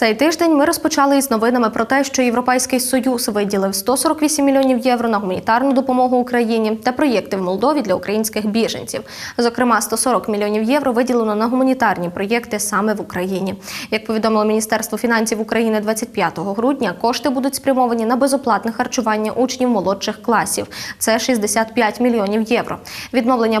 Цей тиждень ми розпочали із новинами про те, що Європейський Союз виділив 148 мільйонів євро на гуманітарну допомогу Україні та проєкти в Молдові для українських біженців. Зокрема, 140 мільйонів євро виділено на гуманітарні проєкти саме в Україні. Як повідомило Міністерство фінансів України 25 грудня, кошти будуть спрямовані на безоплатне харчування учнів молодших класів. Це 65 мільйонів євро. Відновлення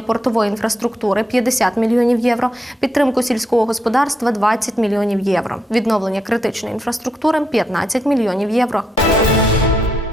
портової інфраструктури 50 мільйонів євро, підтримку сільського господарства 20 мільйонів євро. Відновлення критичної інфраструктури 15 мільйонів євро.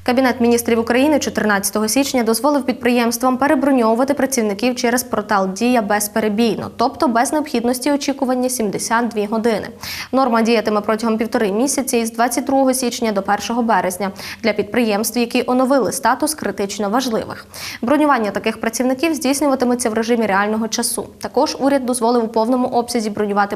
Кабінет міністрів України 14 січня дозволив підприємствам переброньовувати працівників через портал Дія безперебійно, тобто без необхідності очікування 72 години. Норма діятиме протягом півтори місяці із 22 січня до 1 березня для підприємств, які оновили статус критично важливих. Бронювання таких працівників здійснюватиметься в режимі реального часу. Також уряд дозволив у повному обсязі бронювати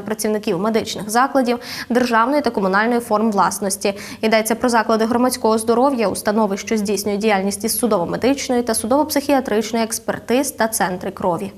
працівників медичних закладів, державної та комунальної форм власності. Йдеться про заклади громадського здоров'я, установи, що здійснюють діяльність із судово-медичної та судово-психіатричної експертиз та центри крові.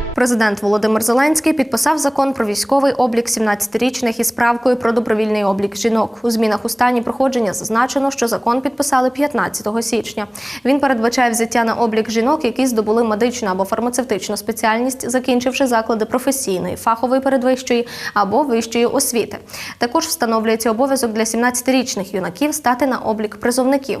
Президент Володимир Зеленський підписав закон про військовий облік 17-річних із справкою про добровільний облік жінок. У змінах у стані проходження зазначено, що закон підписали 15 січня. Він передбачає взяття на облік жінок, які здобули медичну або фармацевтичну спеціальність, закінчивши заклади професійної, фахової передвищої або вищої освіти. Також встановлюється обов'язок для 17-річних юнаків стати на облік призовників.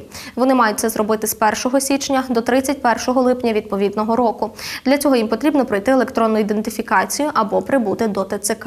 Вони мають це зробити з 1 січня до 31 липня відповідного року. Для цього їм потрібно пройти електронну ідентифікацію або прибути до ТЦК.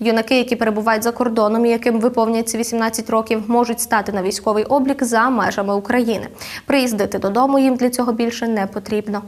Юнаки, які перебувають за кордоном і яким виповнюється 18 років, можуть стати на військовий облік за межами України. Приїздити додому їм для цього більше не потрібно.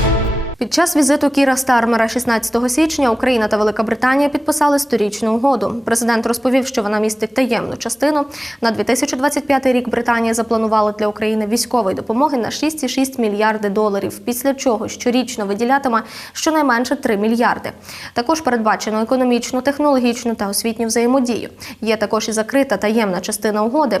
Під час візиту Кіра Стармера 16 січня Україна та Велика Британія підписали сторічну угоду. Президент розповів, що вона містить таємну частину. На 2025 рік Британія запланувала для України військової допомоги на 6,6 мільярди доларів. Після чого щорічно виділятиме щонайменше 3 мільярди. Також передбачено економічну, технологічну та освітню взаємодію. Є також і закрита таємна частина угоди.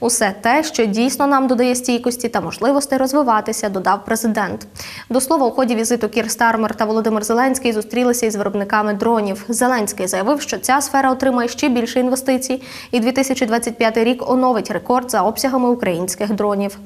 Усе те, що дійсно нам додає стійкості та можливостей розвиватися, додав президент. До слова, у ході візиту Кір Стармер та Володимир Зеленський зустрілися із виробниками дронів. Зеленський заявив, що ця сфера отримає ще більше інвестицій, і 2025 рік оновить рекорд за обсягами українських дронів.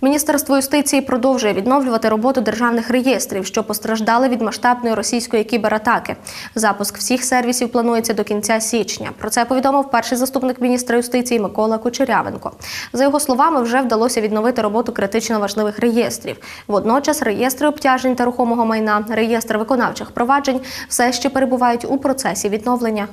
Міністерство юстиції продовжує відновлювати роботу державних реєстрів, що постраждали від масштабної російської кібератаки. Запуск всіх сервісів планується до кінця січня. Про це повідомив перший заступник міністра юстиції Микола Кучерявенко. За його словами, вже вдалося відновити роботу критично важливих реєстрів. Водночас реєстри обтяжень та рухомого майна, реєстр виконавчих проваджень все ще перебувають у процесі відновлення.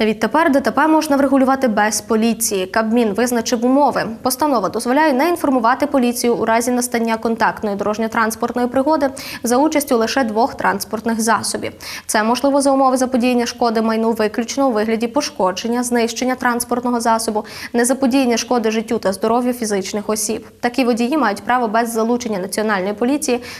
Відтепер ДТП можна врегулювати без поліції. Кабмін визначив умови. Постанова дозволяє не інформувати поліцію у разі настання контактної дорожньо-транспортної пригоди за участю лише двох транспортних засобів. Це можливо за умови заподіяння шкоди майну виключно у вигляді пошкодження, знищення транспортного засобу, незаподіяння шкоди життю та здоров'ю фізичних осіб. Такі водії мають право без залучення національної поліції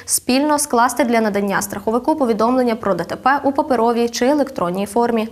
спільно скласти для надання страховику повідомлення про ДТП у паперовій чи електронній формі.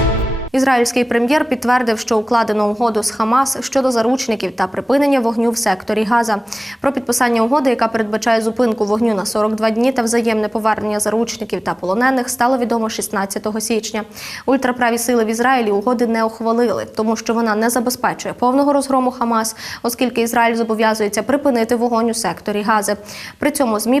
Ізраїльський прем'єр підтвердив, що укладено угоду з Хамас щодо заручників та припинення вогню в секторі Газа. Про підписання угоди, яка передбачає зупинку вогню на 42 дні та взаємне повернення заручників та полонених, стало відомо 16 січня. Ультраправі сили в Ізраїлі угоди не ухвалили, тому що вона не забезпечує повного розгрому Хамас, оскільки Ізраїль зобов'язується припинити вогонь у секторі Гази. При цьому змі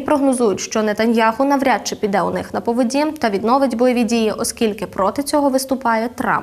прогнозують, що Нетаньяху навряд чи піде у них на поводі та відновить бойові дії, оскільки проти цього виступає Трамп.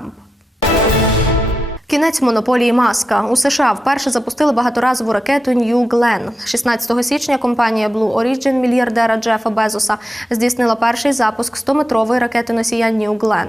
Кінець монополії Маска у США вперше запустили багаторазову ракету New Glenn. 16 січня компанія Blue Origin мільярдера Джефа Безоса здійснила перший запуск 100-метрової ракети носія New Glenn.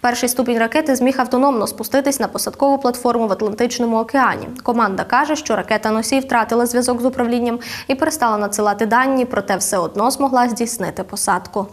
Перший ступінь ракети зміг автономно спуститись на посадкову платформу в Атлантичному океані. Команда каже, що ракета носій втратила зв'язок з управлінням і перестала надсилати дані, проте все одно змогла здійснити посадку.